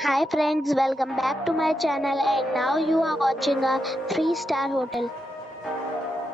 Hi friends, welcome back to my channel and now you are watching a 3-star hotel.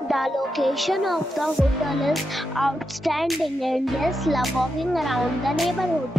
The location of the hotel is outstanding and guests love walking around the neighborhood.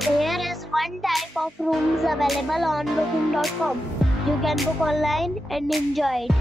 There is one type of rooms available on booking.com. You can book online and enjoy it.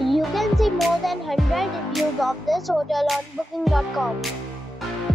You can see more than 100 reviews of this hotel on booking.com.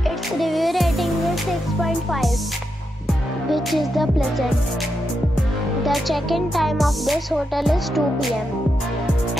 Its review rating is 6.5 which is the pleasant. The check-in time of this hotel is 2 pm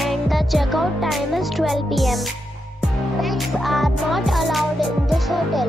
and the checkout time is 12 pm. Pets are not allowed in this hotel.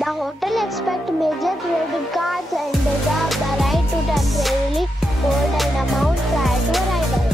The hotel expects major credit cards and reserves the right to temporarily hold an amount prior to arrival.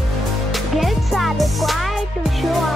Guests are required to show